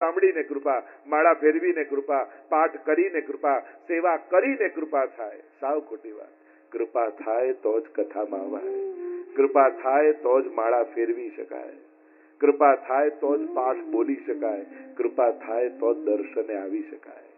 સાંભળીને કૃપા, માળા ફેરવીને કૃપા, પાઠ કરીને કૃપા, સેવા કરીને કૃપા થાય. સાવ ખોટી વાત. કૃપા થાય તો જ કથામાં અવાય. કૃપા થાય તો જ માળા ફેરવી શકાય. કૃપા થાય તો જ પાઠ બોલી શકાય. કૃપા થાય તો જ દર્શને આવી શકાય.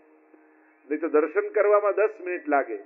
નહીં તો દર્શન કરવામાં દસ મિનિટ લાગે.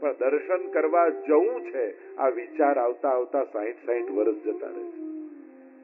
પણ દર્શન કરવા જવું છે, આ વિચાર આવતા આવતા સાહીઠ સાહીઠ વર્ષ જતા રહે છે.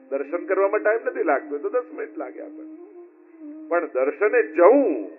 દર્શન કરવામાં ટાઈમ નથી લાગતો, તો દસ મિનિટ લાગે આપણને પણ દર્શને જવું,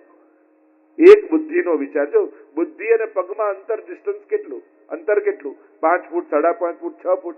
એક બુદ્ધિનો વિચાર. જો બુદ્ધિ અને પગમાં અંતર ડિસ્ટન્સ કેટલું? અંતર કેટલું? પાંચ ફૂટ, સાડા પાંચ ફૂટ, છ ફૂટ.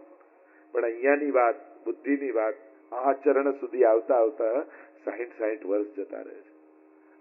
પણ અહીંયાની વાત, બુદ્ધિની વાત, આ ચરણ સુધી આવતા આવતા સાહીઠ સાહીઠ વર્ષ જતા રહે છે.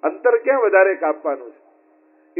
અંતર ક્યાં વધારે કાપવાનું છે?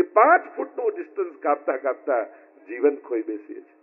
એ પાંચ ફૂટનું ડિસ્ટન્સ કાપતા કાપતા જીવન ખોઈ બેસીએ છીએ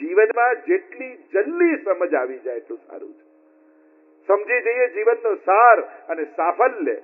જીવનમાં જેટલી જલ્દી સમજ આવી જાય, એટલું સારું છે. સમજી જઈએ જીવનનો સાર અને સાફલ્ય.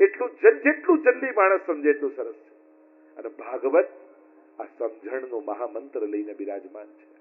એટલું જેટલું જલ્દી માણસ સમજે એટલું સરસ છે. અને ભાગવત આ સમજણનો મહામંત્ર લઈને બિરાજમાન છે.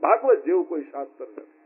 ભાગવત જેવું કોઈ શાસ્ત્ર નથી.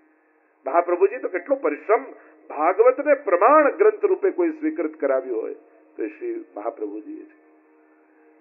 મહાપ્રભુજી તો કેટલો પરિશ્રમ ભાગવતને પ્રમાણ ગ્રંથ રૂપે કોઈ સ્વીકૃત કરાવ્યું હોય તો શ્રી મહાપ્રભુજીએ છે.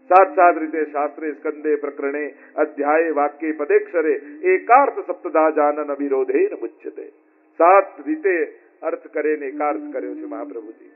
સાત સાત રીતે શાસ્ત્રે સ્કંદે પ્રકરણે અધ્યાય વાક્ય પદેક્ષરે એકાર્થ સપ્તદા જાનન અવિરોધે ન મુચ્યતે. સાત રીતે અર્થ કરે ને એકાર્થ કર્યો છે મહાપ્રભુજી.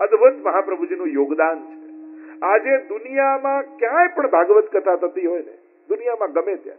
અદભુત મહાપ્રભુજીનું યોગદાન છે. આજે દુનિયામાં ક્યાંય પણ ભાગવત કથા થતી હોય ને, દુનિયામાં ગમે ત્યાં.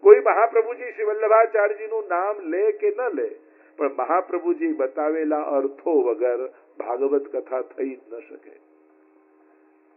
કોઈ મહાપ્રભુજી શ્રી વલ્લભાચાર્યજીનું નામ લે કે ન લે, પણ મહાપ્રભુજી બતાવેલા અર્થો વગર ભાગવત કથા થઈ જ ન શકે.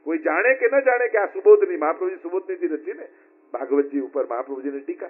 કોઈ જાણે કે ન જાણે કે આ સુબોધની, મહાપ્રભુજી સુબોધની નથી ને, ભાગવતજી ઉપર મહાપ્રભુજીની ટીકા.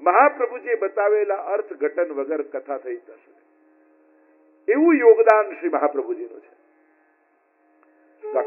મહાપ્રભુજીએ બતાવેલા અર્થ ઘટન વગર કથા થઈ જશે એવું યોગદાન શ્રી મહાપ્રભુજીનું છે.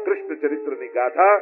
કૃષ્ણ ચરિત્રની ગાથા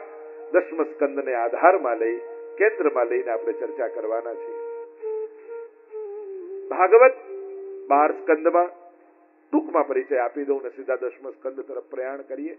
દસમ સ્કંદને આધારમાં લઈ, કેન્દ્રમાં લઈને આપણે ચર્ચા કરવાના છીએ. ભાગવત બાર સ્કંદમાં ટૂંકમાં પરિચય આપી દઉં ને સીધા દસમ સ્કંદ તરફ પ્રયાણ કરીએ.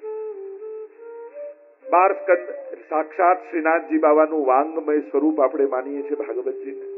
બાર સ્કંદ સાક્ષાત શ્રીનાથજી બાબાનું વાંગમય સ્વરૂપ આપણે માનીએ છીએ ભાગવતજીને.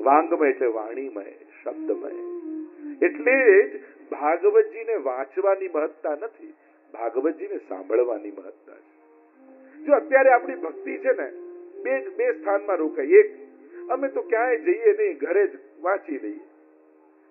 વાંગમય છે, વાણીમય, શબ્દમય. એટલે જ ભાગવતજીને વાંચવાની મહત્તા નથી, ભાગવતજીને સાંભળવાની મહત્તા છે. જો અત્યારે આપણી ભક્તિ છે ને, બે બે સ્થાનમાં રોકાય. એક, અમે તો ક્યાંય જઈએ નહીં, ઘરે જ વાંચી લઈએ.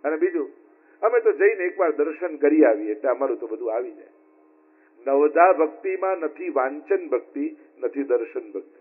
અને બીજું, અમે તો જઈને એકવાર દર્શન કરી આવીએ, એટલે અમારું તો બધું આવી જાય. નવધા ભક્તિમાં નથી વાંચન ભક્તિ, નથી દર્શન ભક્તિ.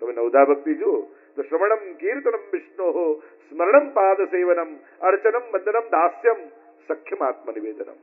તમે નવધા ભક્તિ જુઓ તો શ્રવણમ કીર્તનમ વિષ્ણો સ્મરણમ પાદ સેવનમ અર્ચનમ વંદનમ દાસ્યમ સખ્યમ આત્મનિવેદનમ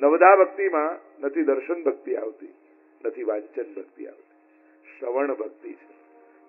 નવદા ભક્તિમાં નથી દર્શન ભક્તિ આવતી નથી વાંચન ભક્તિ આવતી શ્રવણ ભક્તિ છે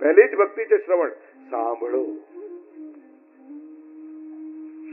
પહેલી જ ભક્તિ છે શ્રવણ સાંભળો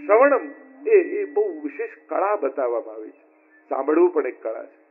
શ્રવણમ એ એ બહુ વિશેષ કળા બતાવવામાં આવી છે સાંભળવું પણ એક કળા છે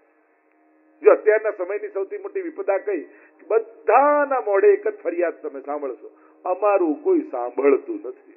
જો અત્યારના સમયની સૌથી મોટી વિપદા કઈ? બધાના મોઢે એક જ ફરિયાદ તમે સાંભળશો. અમારું કોઈ સાંભળતું નથી.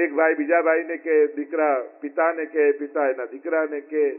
એક ભાઈ બીજા ભાઈને કે, દીકરા, પિતાને કે, પિતા એના દીકરાને કે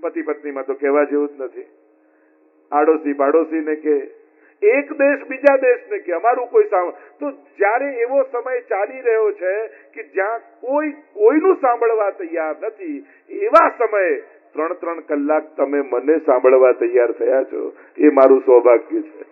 પતિ પત્નીમાં તો કહેવા જેવું જ નથી. આડોશી પાડોશીને કે એક દેશ બીજા દેશને કે અમારું કોઈ સાંભળ. તો જ્યારે એવો સમય ચાલી રહ્યો છે કે જ્યાં કોઈ, કોઈનું સાંભળવા તૈયાર નથી, એવા સમયે ત્રણ ત્રણ કલાક તમે મને સાંભળવા તૈયાર થયા છો, એ મારું સૌભાગ્ય છે.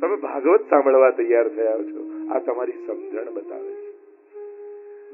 તમે ભાગવત સાંભળવા તૈયાર થયા છો, આ તમારી સમજણ બતાવે છે.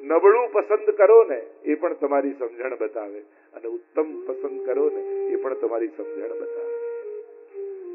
નબળું પસંદ કરો ને, એ પણ તમારી સમજણ બતાવે. અને ઉત્તમ પસંદ કરો ને, એ પણ તમારી સમજણ બતાવે.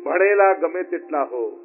ભણેલા ગમે તેટલા હો.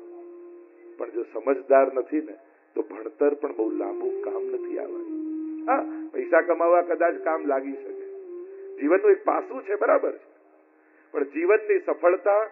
પણ જો સમજદાર નથી ને, તો ભણતર પણ બહુ લાંબુ કામ નથી આવવાનું હા, પૈસા કમાવા કદાચ કામ લાગી શકે. જીવનનું એક પાસું છે, બરાબર છે. પણ જીવનની સફળતા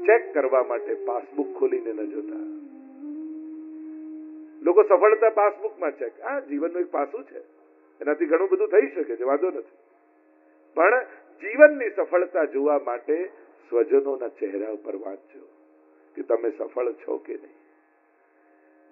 ચેક કરવા માટે પાસબુક ખોલીને ન જોતા. લોકો સફળતા પાસબુકમાં ચેક આ જીવનનું એક પાસું છે. એનાથી ઘણું બધું થઈ શકે છે, વાંધો નથી. પણ જીવનની સફળતા જોવા માટે સ્વજનોના ચહેરા ઉપર વાંચજો કે તમે સફળ છો કે નહીં.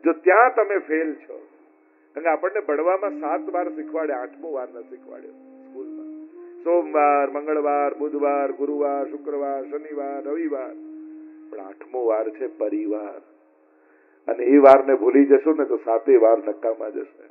જો ત્યાં તમે ફેલ છો, અને આપણને ભણવામાં સાત વાર શીખવાડે, આઠમો વાર ન શીખવાડ્યો સ્કૂલમાં. સોમવાર, મંગળવાર, બુધવાર, ગુરુવાર, શુક્રવાર, શનિવાર, રવિવાર. પણ આઠમો વાર છે પરિવાર. અને એ વારને ભૂલી જશું ને તો સાતે વાર નકામા જશે.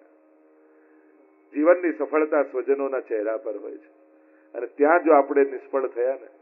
જીવનની સફળતા સ્વજનોના ચહેરા પર હોય છે. અને ત્યાં જો આપણે નિષ્ફળ થયા ને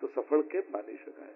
તો સફળ કેમ માની શકાય?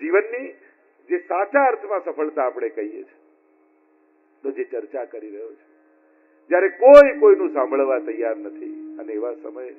જીવનની જે સાચા અર્થમાં સફળતા આપણે કહીએ છીએ, તો જે ચર્ચા કરી રહ્યો છે, જ્યારે કોઈ કોઈનું સાંભળવા તૈયાર નથી, અને એવા સમયે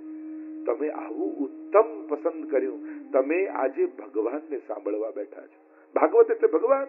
તમે આવું ઉત્તમ પસંદ કર્યું, તમે આજે ભગવાનને સાંભળવા બેઠા છો. ભાગવત એટલે ભગવાન.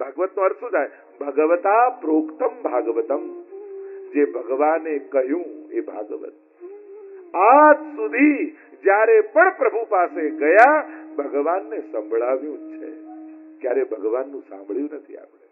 ભાગવતનો અર્થ શું થાય? ભગવતા પ્રોક્તમ ભાગવતમ. જે ભગવાને કહ્યું એ ભાગવત. આજ સુધી જ્યારે પણ પ્રભુ પાસે ગયા, ભગવાનને સંભળાવ્યું છે. ક્યારે ભગવાનનું સાંભળ્યું નથી આપણે?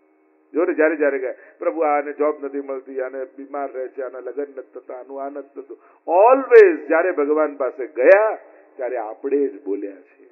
જો ને જ્યારે જ્યારે ગયા, પ્રભુ, આને જોબ નથી મળતી, આને બીમાર રહે છે, આના લગ્ન નથી થતા, આનું આ નથી થતું. ઓલવેઝ જ્યારે ભગવાન પાસે ગયા, ત્યારે આપણે જ બોલ્યા છીએ.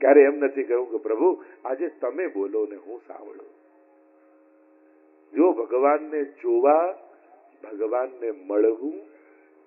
ક્યારે એમ નથી કહ્યું કે, પ્રભુ, આજે તમે બોલો ને હું સાંભળું. જો ભગવાનને જોવા, ભગવાનને મળવું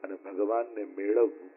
અને ભગવાનને મેળવવું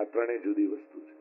આ ત્રણેય જુદી વસ્તુ છે.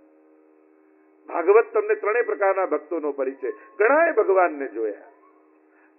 ભાગવત તમને ત્રણેય પ્રકારના ભક્તોનો પરિચય. ઘણાએ ભગવાનને જોયા.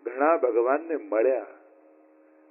ઘણા ભગવાનને મળ્યા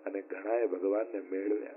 અને ઘણાએ ભગવાનને મેળવ્યા.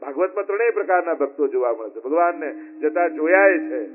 ભાગવતમાં ત્રણેય પ્રકારના ભક્તો જોવા મળે છે. ભગવાનને જતા જોયા છે.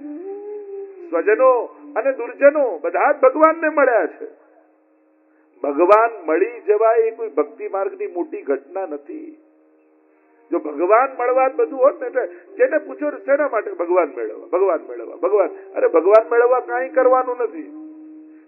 સ્વજનો અને દુર્જનો બધા જ ભગવાનને મળ્યા છે. ભગવાન મળી જવાય એ કોઈ ભક્તિ માર્ગની મોટી ઘટના નથી. જો ભગવાન મળવા બધું હોત ને એટલે જેને પૂછો શેના માટે ભગવાન મેળવવા? ભગવાન મેળવવા. ભગવાન. અરે ભગવાન મેળવવા કાંઈ કરવાનું નથી.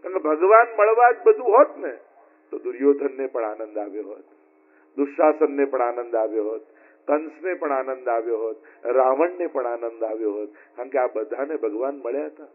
કારણ કે ભગવાન મળવા જ બધું હોત ને, તો દુર્યોધનને પણ આનંદ આવ્યો હોત. દુશાસનને પણ આનંદ આવ્યો હોત. કંસને પણ આનંદ આવ્યો હોત. રાવણને પણ આનંદ આવ્યો હોત. કારણ કે આ બધાને ભગવાન મળ્યા હતા.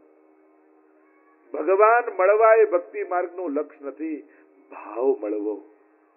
ભગવાન મળવા એ ભક્તિ માર્ગનું લક્ષ્ય નથી. ભાવ મળવો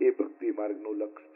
એ ભક્તિ માર્ગનું લક્ષ્ય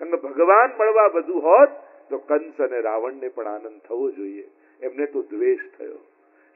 કે ભગવાન મળવા બધું હોત, તો કંસ અને રાવણને પણ આનંદ થવો જોઈએ. એમને તો દ્વેષ થયો.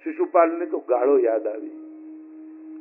શિશુપાલને તો ગાળો યાદ આવી.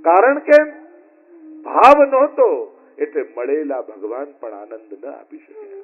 કારણ કે ભાવ નહોતો, એટલે મળેલા ભગવાન પણ આનંદ ન આપી શક્યા.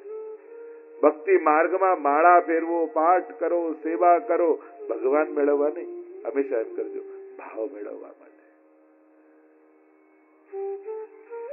ભક્તિ માર્ગમાં માળા ફેરવો, પાઠ કરો, સેવા કરો, ભગવાન મેળવવા નહીં. હંમેશા એમ કરજો, ભાવ મેળવવા માટે.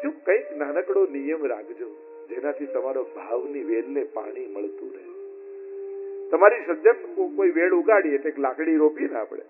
જો કંઈક નાનકડો નિયમ રાખજો. જેનાથી તમારો ભાવની વેલને પાણી મળતું રહે. તમારી સજ્જન કોઈ વેળ ઉગાડી એટલે લાકડી રોપીએ ને આપણે.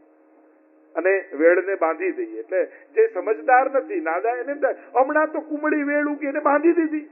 અને વેળને બાંધી દઈએ. એટલે જે સમજદાર નથી નાદા એને હમણાં તો કુમળી વેળ ઉગી એને બાંધી દીધી.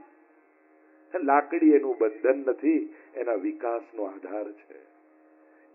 લાકડી એનું બંધન નથી, એના વિકાસનો આધાર છે.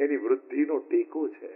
એની વૃદ્ધિનો ટેકો છે.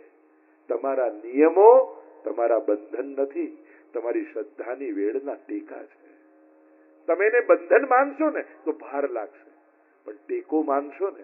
તમારા નિયમો તમારા બંધન નથી, તમારી શ્રદ્ધાની વેળના ટેકા છે. તમે એને બંધન માનશો ને, તો ભાર લાગશે. પણ ટેકો માનશો ને,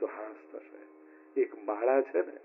તો હાસ થશે. એક માળા છે ને,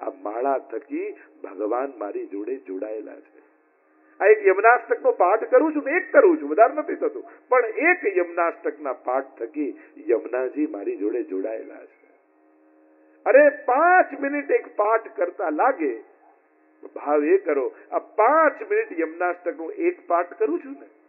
આ માળા થકી ભગવાન મારી જોડે જોડાયેલા છે. આ એક યમનાષ્ટકનો પાઠ કરું છું ને, એક કરું છું, વધારે નથી થતું. પણ એક યમનાષ્ટકના પાઠ થકી યમુનાજી મારી જોડે જોડાયેલા છે. અરે પાંચ મિનિટ એક પાઠ કરતા લાગે ભાવ એ કરો, આ પાંચ મિનિટ યમનાષ્ટકનો એક પાઠ કરું છું ને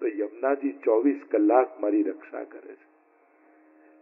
તો યમુનાજી ચોવીસ કલાક મારી રક્ષા કરે છે.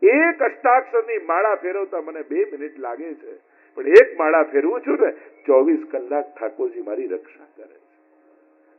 એક અષ્ટાક્ષરની માળા ફેરવતા મને બે મિનિટ લાગે છે, પણ એક માળા ફેરવું છું ને, ચોવીસ કલાક ઠાકોરજી મારી રક્ષા કરે છે.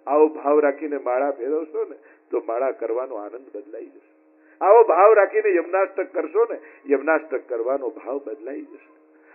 આવો ભાવ રાખીને માળા ફેરવશો ને, તો માળા કરવાનો આનંદ બદલાઈ જશે. આવો ભાવ રાખીને યમનાષ્ટક કરશો ને, યમનાષ્ટક કરવાનો ભાવ બદલાઈ જશે.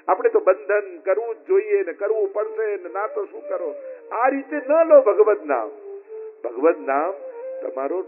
આપણે તો બંધન કરવું જ જોઈએ ને, કરવું પડશે ને, ના તો શું કરો? આ રીતે ન લો ભગવત નામ. ભગવત નામ તમારો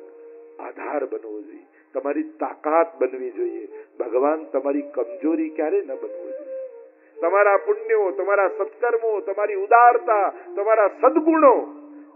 આધાર બનવો જોઈએ. તમારી તાકાત બનવી જોઈએ. ભગવાન તમારી કમજોરી ક્યારે ન બનવો જોઈએ. તમારા પુણ્યો, તમારા સત્કર્મો, તમારી ઉદારતા, તમારા સદગુણો,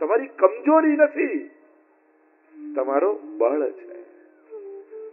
તમારી કમજોરી નથી. તમારો બળ છે.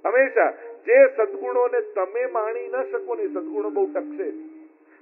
હંમેશા જે સદગુણોને તમે માણી ન શકો ને સદગુણો બહુ ટકશે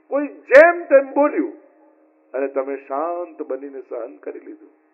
કોઈ જેમ તેમ બોલ્યું અને તમે શાંત બનીને સહન કરી લીધું.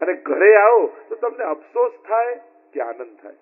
અને ઘરે આવો તો તમને અફસોસ થાય કે આનંદ થાય.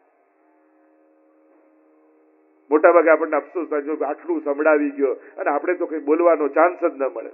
મોટા ભાગે આપણને અફસોસ થાય જો આટલું સંભળાવી ગયો અને આપણે તો કઈ બોલવાનો ચાન્સ જ ન મળે.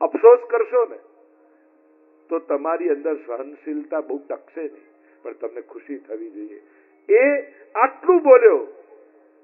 અફસોસ કરશો ને, તો તમારી અંદર સહનશીલતા બહુ ટકશે નહીં, પણ તમને ખુશી થવી જોઈએ. એ આટલું બોલ્યો,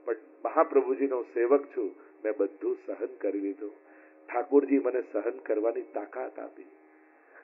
પણ મહાપ્રભુજીનો સેવક છું, મેં બધું સહન કરી લીધું. ઠાકોરજી મને સહન કરવાની તાકાત આપી.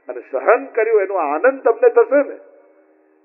અને સહન કર્યું, એનો આનંદ તમને થશે ને?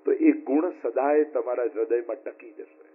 તો એ ગુણ સદાય તમારા હૃદયમાં ટકી જશે.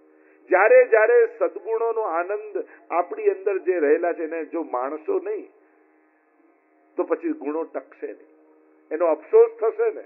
જ્યારે જ્યારે સદગુણોનો આનંદ આપણી અંદર જે રહેલા છે, એને જો માણસો નહીં, તો પછી ગુણો ટકશે નહીં. એનો અફસોસ થશે ને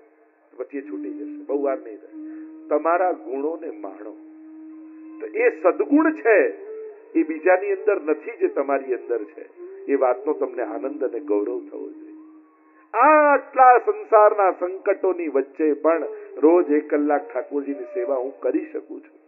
પછી એ છૂટી જશે. બહુ વાર નહીં રહે તમારા ગુણોને માણો. તો એ સદગુણ છે, એ બીજાની અંદર નથી જે તમારી અંદર છે. એ વાતનો તમને આનંદ અને ગૌરવ થવો જોઈએ. આટલા સંસારના સંકટોની વચ્ચે પણ રોજ એક કલાક ઠાકોરજીની સેવા હું કરી શકું છું.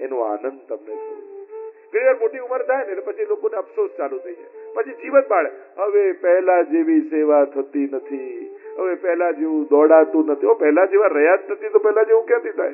એનો આનંદ તમને ઘણી મોટી ઉંમર થાય ને એટલે પછી લોકોને અફસોસ ચાલુ થઈ જાય. પછી જીવન બાળે. હવે પહેલા જેવી સેવા થતી નથી. હવે પહેલા જેવું દોડાતું નથી. પહેલા જેવા રહ્યા જ નથી તો પહેલા જેવું ક્યાંથી થાય?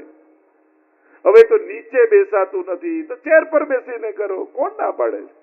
હવે તો નીચે બેસાતું નથી. તો ચેર પર બેસીને કરો. કોણ ના પાડે? છે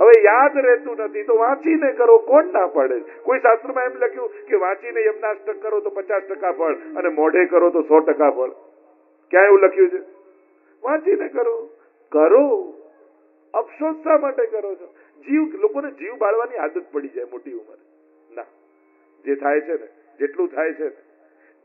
હવે યાદ રહેતું નથી, તો વાંચીને કરો, કોણ ના પડે? કોઈ શાસ્ત્રમાં એમ લખ્યું કે વાંચીને યમનાષ્ટક કરો તો પચાસ ટકા ફળ અને મોઢે કરો તો સો ટકા ફળ. ક્યાં એવું લખ્યું છે? વાંચીને કરો. કરો. અફસોસ શા માટે કરો છો. જીવ, લોકોને જીવ બાળવાની આદત પડી જાય મોટી ઉંમરે. ના. જે થાય છે ને, જેટલું થાય છે ને,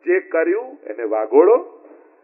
જે કર્યું એને વાગોળો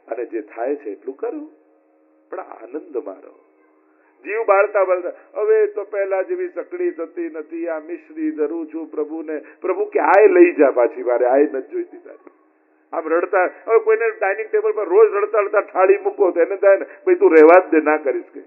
અને જે થાય છે એટલું કરવું પણ આનંદમાં રહો. જીવ બાળતા બાળતા. હવે તો પહેલા જેવી સકડી થતી નથી, આ મિશ્રી ધરું છું પ્રભુને. પ્રભુ કે આય લઈ જા પાછી મારે, આય નથી જોઈતી તારી. આમ રડતા, હવે કોઈને ડાઇનિંગ ટેબલ પર રોજ રડતા રડતા થાળી મૂકો તો એને થાય ને, ભાઈ તું રહેવા જ દે, ના કરીશ કે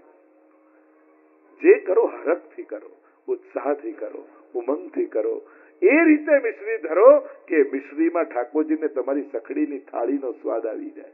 જે કરો, હરખથી કરો, ઉત્સાહથી કરો, ઉમંગથી કરો. એ રીતે મિશ્રી ધરો કે મિશ્રીમાં ઠાકોરજીને તમારી સખડીની થાળીનો સ્વાદ આવી જાય.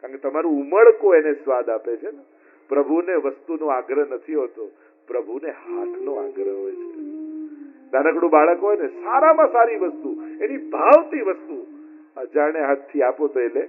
કારણ કે તમારું ઉમળકો એને સ્વાદ આપે છે ને. પ્રભુને વસ્તુનો આગ્રહ નથી હોતો. પ્રભુને હાથનો આગ્રહ હોય છે. નાનકડું બાળક હોય ને, સારામાં સારી વસ્તુ, એની ભાવતી વસ્તુ અજાણે હાથથી આપો તો એટલે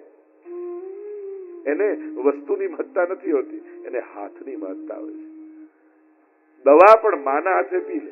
એને વસ્તુની મહત્તા નથી હોતી, એને હાથની મહત્તા હોય છે. દવા પણ માના હાથે પી લે,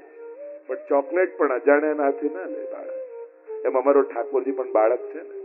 પણ ચોકલેટ પણ અજાણ્યાના હાથે ના લે બાળક. એમ અમારો ઠાકોરજી પણ બાળક છે ને.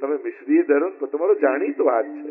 તમે મિશ્રી ધરો ને તો તમારો જાણીતો હાથ છે.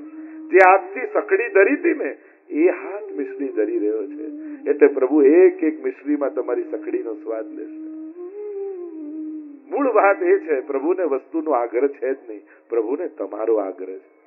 જે હાથથી સકડી ધરી હતી ને એ હાથ મિશ્રી ધરી રહ્યો છે. એટલે પ્રભુ એક એક મિશ્રીમાં તમારી સકડીનો સ્વાદ લેશે મૂળ વાત એ છે, પ્રભુને વસ્તુનો આગ્રહ છે જ નહીં. પ્રભુને તમારો આગ્રહ છે.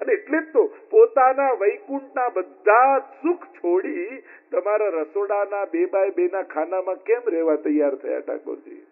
અને એટલે જ તો પોતાના વૈકુંઠના બધા સુખ છોડી તમારા રસોડાના બે બાય બે ના ખાનામાં કેમ રહેવા તૈયાર થયા ઠાકોરજી?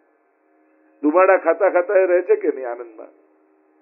ધુમાડા ખાતા ખાતા એ રહે છે કે નહીં આનંદમાં?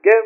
કેમ?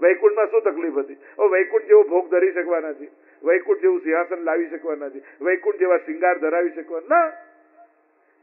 વૈકુંઠમાં શું તકલીફ હતી? ઓ, વૈકુંઠ જેવો ભોગ ધરી શકવાના છે વૈકુંઠ જેવું સિંહાસન લાવી શકવાના છે. વૈકુંઠ જેવા શિંગાર ધરાવી શકવાના. ના.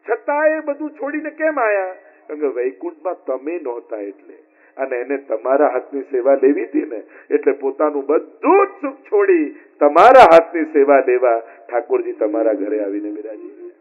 છતાં એ બધું છોડીને કેમ આયા? કારણ કે વૈકુંઠમાં તમે નહોતા એટલે. અને એને તમારા હાથની સેવા લેવી હતી ને, એટલે પોતાનું બધું જ સુખ છોડી તમારા હાથની સેવા લેવા ઠાકોરજી તમારા ઘરે આવીને બિરાજી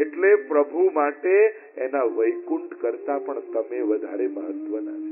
એટલે પ્રભુ માટે એના વૈકુંઠ કરતા પણ તમે વધારે મહત્વના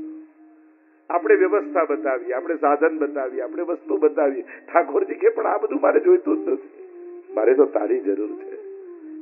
આપણે વ્યવસ્થા બતાવી આપણે સાધન બતાવી આપણે વસ્તુ બતાવી ઠાકોરજી કે, પણ આ બધું મારે જોઈતું જ નથી. મારે તો તારી જરૂર છે.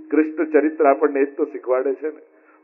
કૃષ્ણ ચરિત્ર આપણને એ જ તો શીખવાડે છે ને.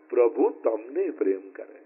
પ્રભુ તમને પ્રેમ કરે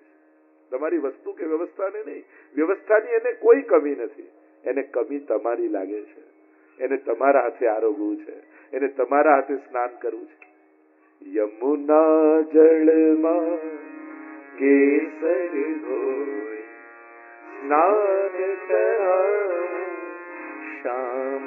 તમારી વસ્તુ કે વ્યવસ્થાને નહીં, વ્યવસ્થાની એને કોઈ કમી નથી. એને કમી તમારી લાગે છે. એને તમારા હાથે આરોગવું છે. એને તમારા હાથે સ્નાન કરવું છે. યમુના જળમાં કેસર કેસર સ્નાન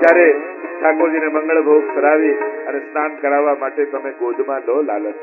જ્યારે ઠાકોરજીને મંગળ ભોગ કરાવી અને સ્નાન કરાવવા માટે તમે ગોદમાં લો લાલન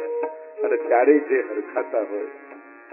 અને ત્યારે જે હરખાતા હોય,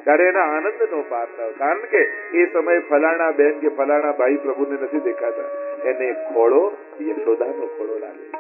ત્યારે એના આનંદનો પાર થાય કારણ કે એ સમયે ફલાણા બેન કે ફલાણા ભાઈ પ્રભુને નથી દેખાતા. એને ખોળો યશોદાનો ખોળો લાગે.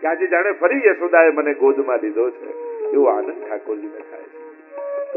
કે આજે જાણે ફરી યશોદાએ મને ગોદમાં લીધો છે. એવો આનંદ ઠાકોરજીને થાય છે.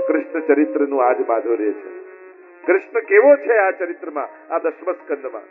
કૃષ્ણ ચરિત્રનું આજ માધુર્ય છે. કૃષ્ણ કેવો છે આ ચરિત્રમાં, આ દસમ સ્કંદમાં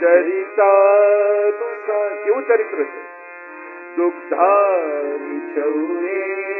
ચરિતાનુસાર, કેવું ચરિત્ર છે? દુગ્ધાની ચૌરે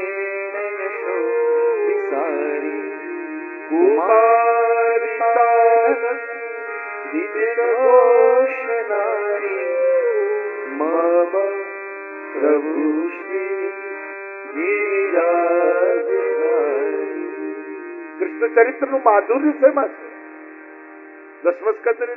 દશમસ્કંદની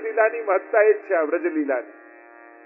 લીલાની મહત્તા એ જ છે આ લીલાની.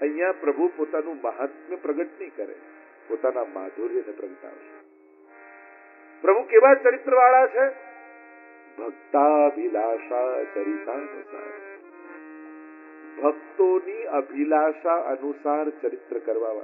અહીંયા પ્રભુ પોતાનું મહાત્મ્ય પ્રગટ નહીં કરે, પોતાના માધુર્યને પ્રગટાવશે પ્રભુ કેવા ચરિત્ર વાળા છે? ભક્તાભિલાષા ચરિતાનુસાર. ભક્તોની અભિલાષા અનુસાર ચરિત્ર કરવા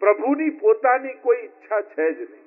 પ્રભુની પોતાની કોઈ ઈચ્છા છે જ નહીં.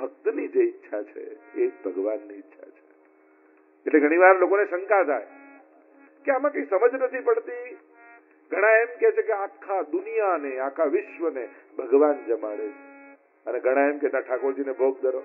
ભક્તની જે ઈચ્છા છે, એ ભગવાનની ઈચ્છા છે. એટલે ઘણીવાર લોકોને શંકા થાય કે આમાં કઈ સમજ નથી પડતી. ઘણા એમ કે છે કે આખા દુનિયાને, આખા વિશ્વને ભગવાન જમાડે છે. અને ઘણા એમ કે ના ઠાકોરજીને ભોગ ધરો.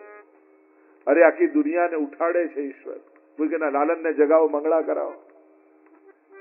અરે, આખી દુનિયાને ઉઠાડે છે ઈશ્વર. કોઈ કે ના, લાલનને જગાવો, મંગળા કરાવો.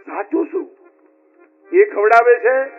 સાચું શું? એ ખવડાવે છે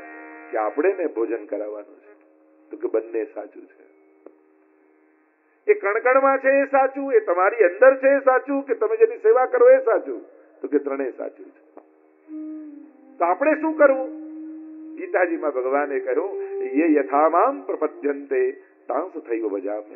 કે આપણે ને ભોજન કરાવવાનું છે. તો કે બંને સાચું છે. એ કણકણમાં છે એ સાચું, એ તમારી અંદર છે એ સાચું, કે તમે જેની સેવા કરો એ સાચું? તો કે ત્રણેય સાચું છે. તો આપણે શું કરવું? ગીતાજીમાં ભગવાને કહ્યું યથામામ પ્રપદ્યંતે, તાંસ થઈવ ભજામ્ય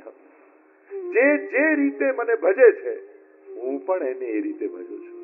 જે જે રીતે મને ભજે છે, હું પણ એને એ રીતે ભજું છું.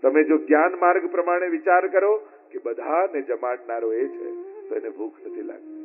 તમે જો જ્ઞાન માર્ગ પ્રમાણે વિચાર કરો કે બધાને જમાડનારો એ છે, તો એને ભૂખ નથી લાગતી.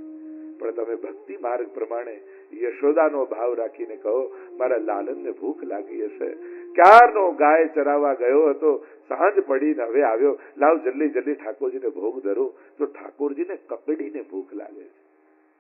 પણ તમે ભક્તિ માર્ગ પ્રમાણે યશોદાનો ભાવ રાખીને કહો, મારા લાલનને ભૂખ લાગી હશે. ક્યારનો ગાય ચરાવવા ગયો હતો, સાંજ પડીને હવે આવ્યો. લાવ જલ્દી જલ્દી ઠાકોરજીને ભોગ ધરો. તો ઠાકોરજીને કકડીને ભૂખ લાગે છે.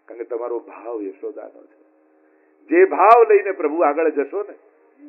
કારણ કે તમારો ભાવ યશોદાનો છે. જે ભાવ લઈને પ્રભુ આગળ જશો ને,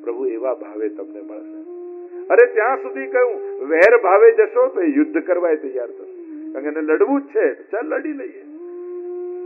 પ્રભુ એવા ભાવે તમને મળશે. અરે ત્યાં સુધી કહ્યું વેર ભાવે જશો તો યુદ્ધ કરવા તૈયાર થશે. કારણ કે એને લડવું જ છે ચાલ લડી લઈએ.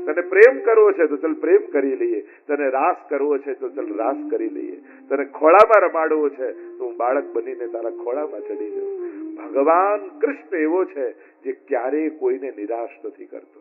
તને પ્રેમ કરવો છે તો ચાલ પ્રેમ કરી લઈએ. તને રાસ કરવો છે તો ચાલ રાસ કરી લઈએ. તને ખોળામાં રમાડવો છે તો હું બાળક બનીને તારા ખોળામાં ચડી જાઉં. ભગવાન કૃષ્ણ એવો છે જે ક્યારેય કોઈને નિરાશ નથી કરતો.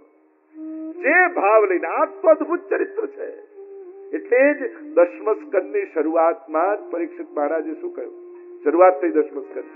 જે ભાવ લઈને આ અદભુત ચરિત્ર છે. એટલે જ દશમ સ્કંદની શરૂઆતમાં પરીક્ષિત મહારાજે શું કહ્યું? શરૂઆત થઈ દસમ સ્કંદ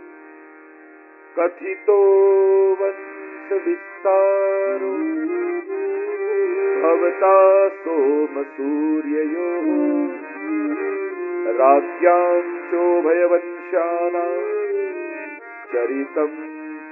કથિતો વંશ વિસ્તારો, ભવતા સોમ સૂર્યયો રાજ્યામ ચોભયવંશાના ચરિતમ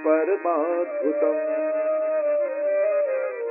પરમાદ્ભુતમ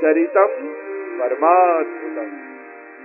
ચરિતમ પરમાદ્ભુતમ.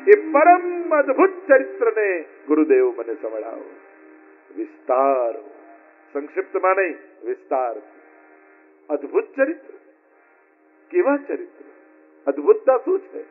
એ પરમ અદભુત ચરિત્રને ગુરુદેવ મને સંભળાવો. વિસ્તાર. સંક્ષિપ્તમાં નહીં, વિસ્તાર. અદભુત ચરિત્ર. કેવા ચરિત્ર? અદભુતતા શું છે?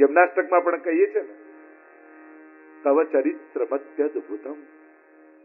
યમનાષ્ટકમાં પણ કહીએ છે ને, તવ ચરિત્ર મત્યદ્ભુતમ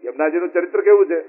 યમનાજીનું ચરિત્ર કેવું છે?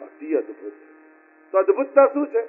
અતિ અદભુત. તો અદ્ભુતતા શું છે?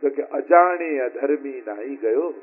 તો કે અજાણે અધર્મી નાહી ગયો,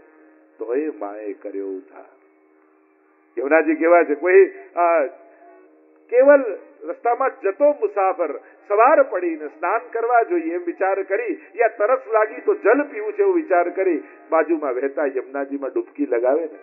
તોય માએ કર્યો ઉધાર યમુનાજી કેવા છે, કોઈ કેવલ રસ્તામાં જતો મુસાફર, સવાર પડીને સ્નાન કરવા જોઈએ એમ વિચાર કરી, યા તરસ લાગી તો જલ પીવું છે એવું વિચાર કરી, બાજુમાં વહેતા યમુનાજીમાં ડૂબકી લગાવે ને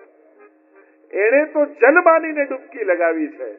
એણે તો જલ માનીને ડૂબકી લગાવી છે.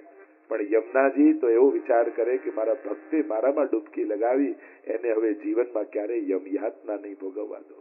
પણ યમુનાજી તો એવો વિચાર કરે કે મારા ભક્તે મારામાં ડૂબકી લગાવી, એને હવે જીવનમાં ક્યારેય યમ યાતના નહીં ભોગવવા દો.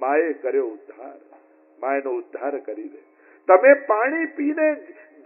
માએ કર્યો ઉદ્ધાર. માએનો ઉદ્ધાર કરી દે. તમે પાણી પીને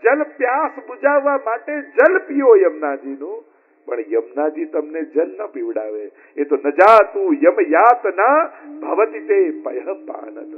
જલ પ્યાસ બુજાવવા માટે જલ પીઓ યમુનાજીનું. પણ યમુનાજી તમને જલ ન પીવડાવે. એ તો નજાતું જાતું યમ યાતના ભવતી તે પય પાનત.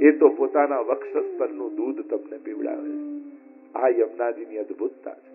એ તો પોતાના વક્ષસ્તરનું દૂધ તમને પીવડાવે. આ યમુનાજીની અદ્ભુતતા છે.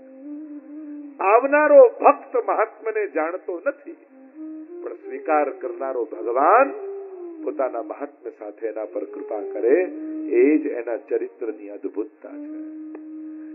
આવનારો ભક્ત મહાત્મને જાણતો નથી, પણ સ્વીકાર કરનારો ભગવાન પોતાના મહાત્મ્ય સાથે એના પર કૃપા કરે એ જ એના ચરિત્રની અદભુતતા છે.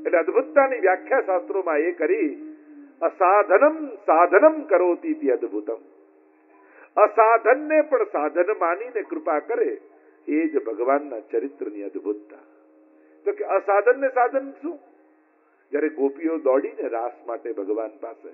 એટલે અદભુતતાની વ્યાખ્યા શાસ્ત્રોમાં એ કરી, અસાધનમ સાધનમ કરોતી અદ્ભુતમ. અસાધનને પણ સાધન માનીને કૃપા કરે, એ જ ભગવાનના ચરિત્રની અદ્ભુતતા. તો કે અસાધનને સાધન શું? જ્યારે ગોપીઓ દોડીને રાસ માટે ભગવાન પાસે,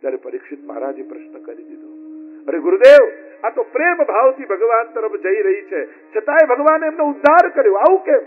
ત્યારે પરીક્ષિત મહારાજે પ્રશ્ન કરી દીધો અરે ગુરુદેવ, આ તો પ્રેમ ભાવથી ભગવાન તરફ જઈ રહી છે. છતાંય ભગવાન એમનો ઉદ્ધાર કર્યો. આવું કેમ?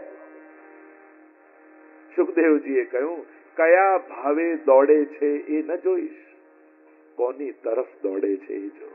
સુખદેવજીએ કહ્યું, કયા ભાવે દોડે છે એ ન જોઈશ. કોની તરફ દોડે છે એ જો.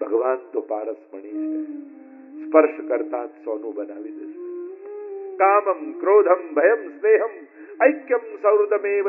ભગવાન તો પારસમણી છે. સ્પર્શ કરતા સોનું બનાવી દેશે. કામમ, ક્રોધમ, ભયમ, સ્નેહમ, ઐક્યમ સૌરદમેવ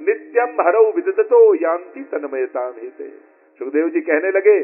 નિત્યમ હરૌ વિદતો યાંતિ તન્મયતા હિતે. सुखदेव जी कहने लगे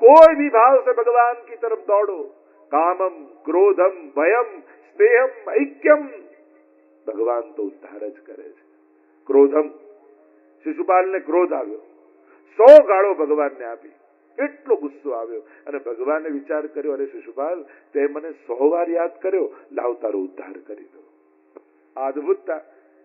कोई भी भाव से भगवान की तरफ दौड़ो कामम क्रोधम भयम स्नेहम ऐक्यम ભગવાન તો ઉદ્ધાર જ કરે છે ક્રોધમ શિશુપાલને ક્રોધ આવ્યો સો ગાળો ભગવાનને આપી કેટલો ગુસ્સો આવ્યો અને ભગવાને વિચાર કર્યો અરે શિશુપાલ તે મને સો વાર યાદ કર્યો લાવ તારો ઉદ્ધાર કરી દો આ અદભુતતા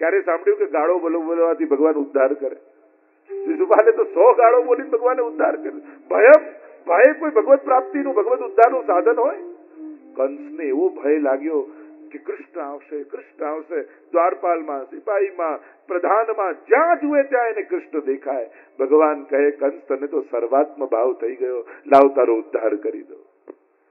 ક્યારે સાંભળ્યું કે ગાળો બોલો બોલવાથી ભગવાન ઉદ્ધાર કરે શિશુપાલે તો સો ગાળો બોલી ભગવાને ઉદ્ધાર કર્યો. ભય ભય કોઈ ભગવત પ્રાપ્તિનું, ભગવત ઉદ્ધારનું સાધન હોય? કંસને એવો ભય લાગ્યો કે કૃષ્ણ આવશે કૃષ્ણ આવશે, દ્વારપાલમાં, સિપાહીમાં, પ્રધાનમાં, જ્યાં જુએ ત્યાં એને કૃષ્ણ દેખાય. ભગવાન કહે, કંસ, તને તો સર્વાત્મ ભાવ થઈ ગયો. લાવ તારો ઉદ્ધાર કરી દો.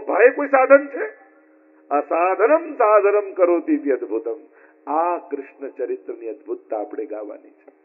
ભય કોઈ સાધન છે? અસાધનમ સાધનમ કરોતી અદ્ભુતમ. આ કૃષ્ણ ચરિત્રની અદભુતતા આપણે ગાવાની છે.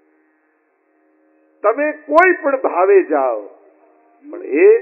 તમે કોઈ પણ ભાવે જાઓ, પણ એ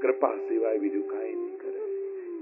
કૃપા સિવાય બીજું કાંઈ નહીં કરે.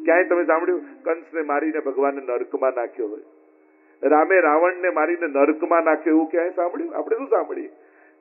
ક્યાંય તમે સાંભળ્યું, કંસને મારીને ભગવાનને નરકમાં નાખ્યો હોય? રામે રાવણને મારીને નરકમાં નાખ્યો એવું ક્યાંય સાંભળ્યું? આપણે શું સાંભળીએ?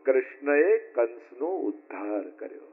કૃષ્ણએ કંસનો ઉદ્ધાર કર્યો.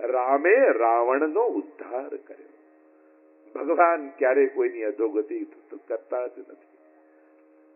રામે રાવણનો ઉદ્ધાર કર્યો. ભગવાન ક્યારે કોઈની અધોગતિ કરતા જ નથી.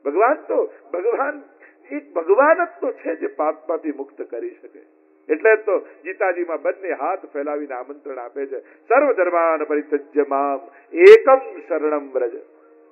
ભગવાન તો, ભગવાન એક ભગવાન જ તો છે જે પાપમાંથી મુક્ત કરી શકે. એટલે તો ગીતાજીમાં બંને હાથ ફેલાવીને આમંત્રણ આપે છે. સર્વ ધર્માન પરિત્યજ્ય મામ એકમ શરણમ વ્રજ.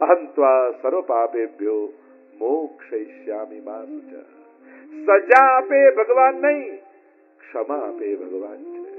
અહમ સર્વ પાપેભ્યો મોક્ષયિષ્યામિ મા સજા આપે ભગવાન નહીં ક્ષમા આપે ભગવાન છે.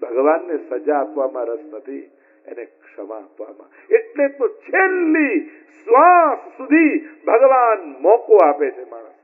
ભગવાનને સજા આપવામાં રસ નથી, એને ક્ષમા આપવામાં. એટલે તો છેલ્લી શ્વાસ સુધી ભગવાન મોકો આપે છે માણસ.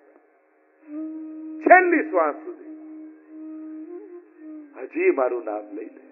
છેલ્લી શ્વાસ સુધી. હજી, મારું નામ લઈ લે.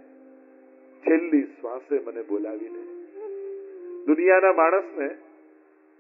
છેલ્લી શ્વાસે મને બોલાવી લે દુનિયાના માણસને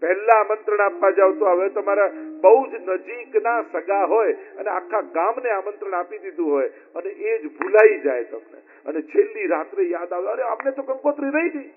પહેલા આમંત્રણ આપવા જાવ તો હવે તમારા બહુ જ નજીકના સગા હોય અને આખા ગામને આમંત્રણ આપી દીધું હોય અને એ જ ભૂલાઈ જાય તમને. અને છેલ્લી રાત્રે યાદ આવે, અરે આપણે તો કંકોત્રી રહી ગઈ.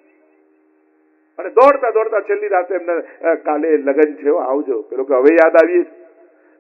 અને દોડતા દોડતા છેલ્લી રાતે એમને કાલે લગ્ન છે આવજો. પેલો કે હવે યાદ આવીએ છે.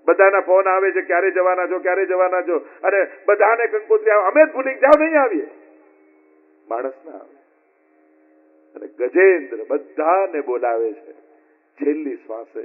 બધાના ફોન આવે છે, ક્યારે જવાના છો, ક્યારે જવાના છો? અને બધાને કંકોત્રી આવે, અમે જ ભૂલી જાવ નહીં આવીએ. માણસ ના આવે. અને ગજેન્દ્ર બધાને બોલાવે છે છેલ્લી શ્વાસે.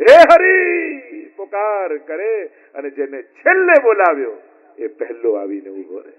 હે હરી, પુકાર કરે. અને જેને છેલ્લે બોલાવ્યો, એ પહેલો આવીને ઊભો રહે.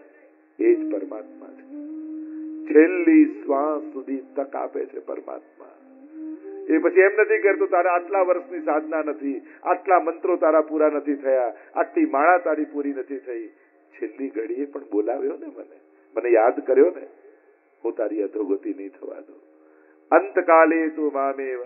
એ જ પરમાત્મા છે. છેલ્લી શ્વાસ સુધી તક આપે છે પરમાત્મા. એ પછી એમ નથી કરતો, તારા આટલા વર્ષની સાધના નથી, આટલા મંત્રો તારા પૂરા નથી થયા, આટલી માળા તારી પૂરી નથી થઈ. છેલ્લી ઘડીએ પણ બોલાવ્યો ને મને મને યાદ કર્યો ને, હું તારી અધોગતિ નહીં થવા દઉં. અંતકાલે તું મામેવ,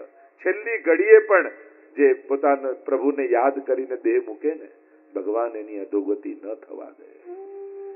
છેલ્લી ઘડીએ પણ જે પોતાના પ્રભુને યાદ કરીને દેહ મૂકે ને, ભગવાન એની અધોગતિ ન થવા દે.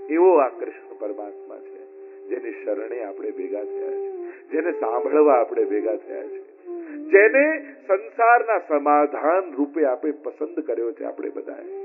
એવો આ કૃષ્ણ પરમાત્મા છે, જેની શરણે આપણે ભેગા થયા છે જેને સાંભળવા આપણે ભેગા થયા છે જેને સંસારના સમાધાન રૂપે આપણે પસંદ કર્યો છે આપણે બધાએ.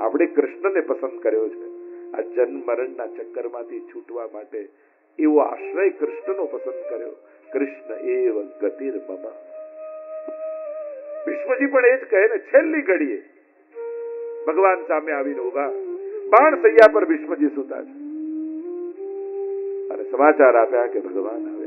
આપણે કૃષ્ણને પસંદ કર્યો છે. આ જન્મ મરણના ચક્કરમાંથી છૂટવા માટે એવો આશ્રય કૃષ્ણનો પસંદ કર્યો. કૃષ્ણ એવ ગતિર મમા. વિશ્વજી પણ એ જ કહે ને, છેલ્લી ઘડીએ. ભગવાન સામે આવીને ઊભા બાણ સૈયા પર વિશ્વજી સુતા છે. અને સમાચાર આપ્યા કે ભગવાન આવ્યા છે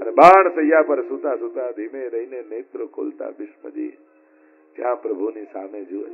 અને બાણ સૈયા પર સુતા સુતા ધીમે રહીને નેત્ર ખોલતા ભીષ્મજી જ્યાં પ્રભુની સામે જુએ.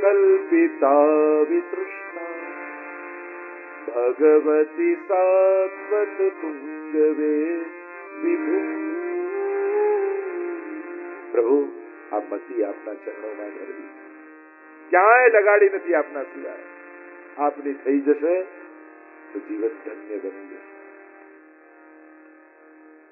કલ્પિતા વિતૃષ્ણા, ભગવતી સાત્વત પુંગવે પ્રભુ, આ મતી આપના ચરણોમાં ધરવી ક્યાંય લગાડી નથી આપના સિવાય. આપની થઈ જશે તો બની જશે.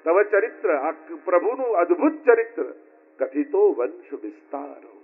નવ ચરિત્ર આ પ્રભુનું અદ્ભુત ચરિત્ર, કથિતો વંશ વિસ્તારો.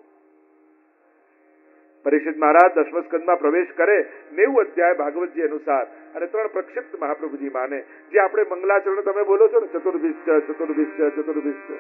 પરિષદ મહારાજ દસમ પ્રવેશ કરે, નેવું અધ્યાય ભાગવતજી અનુસાર, અને ત્રણ પ્રક્ષિપ્ત મહાપ્રભુજી માને, જે આપણે મંગલાચરણ તમે બોલો છો ને ચતુર્ભિશ્ચ ચતુર્ભિશ્ચ ચતુર્ભિશ્ચ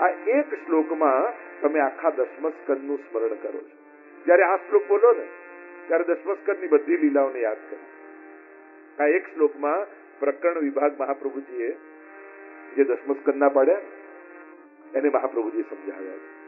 આ એક શ્લોકમાં તમે આખા દસમ સ્કંદનું સ્મરણ કરો છો. જ્યારે આ શ્લોક બોલો ને, ત્યારે દસમ સ્કંદની બધી લીલાઓને યાદ કરો. આ એક શ્લોકમાં પ્રકરણ વિભાગ મહાપ્રભુજીએ જે દસમસ્કંદના પાડ્યા, એને મહાપ્રભુજીએ સમજાવ્યા છે.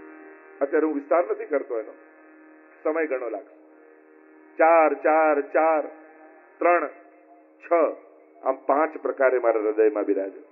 અત્યારે હું વિસ્તાર નથી કરતો એનો. સમય ઘણો લાગશે. ચાર ચાર ચાર, ત્રણ, છ, આમ પાંચ પ્રકારે મારા હૃદયમાં બિરાજે.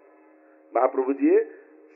મહાપ્રભુજીએ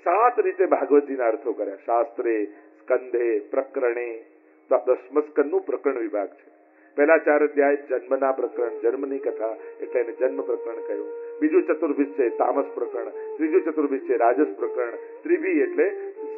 સાત રીતે ભાગવતજીના અર્થો કર્યા. શાસ્ત્રે સ્કંધે પ્રકરણે. તો પ્રકરણ વિભાગ છે. પહેલા ચાર અધ્યાય જન્મના પ્રકરણ, જન્મની કથા એટલે એને જન્મ પ્રકરણ કહ્યું. બીજું ચતુર્ભીજ છે, તામસ પ્રકરણ. ત્રીજું ચતુર્ભીજ છે, રાજસ પ્રકરણ. ત્રિભી એટલે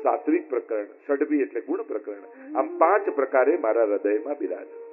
સાત્વિક પ્રકરણ, ષડભી એટલે ગુણ પ્રકરણ. આમ પાંચ પ્રકારે મારા હૃદયમાં બિરાજો.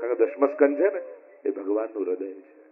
કારણ કે દસમ છે ને, એ ભગવાનનું હૃદય છે.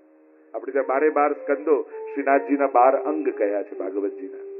આપણે ત્યાં બારે બાર સ્કંદો શ્રીનાથજીના બાર અંગ કયા છે, ભાગવતજીના.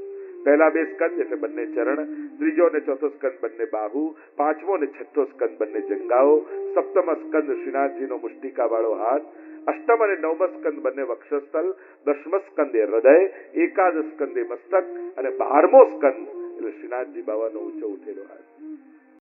પહેલા બે સ્કંદ એટલે બંને ચરણ, ત્રીજો અને ચોથો સ્કંદ બંને બાહુ, પાંચમો અને છઠ્ઠો સ્કંદ બંને જંગાઓ, સપ્તમ સ્કંદ શ્રીનાથજીનો મુષ્ટિકા વાળો હાથ, અષ્ટમ અને નવમ સ્કંદ બંને વક્ષસ્થલ, દસમ સ્કંદે હૃદય એકાદશ સ્કંદે મસ્તક અને બારમો સ્કંદ એટલે શ્રીનાથજી બાવાનો ઊંચો ઉઠેલો હાથ.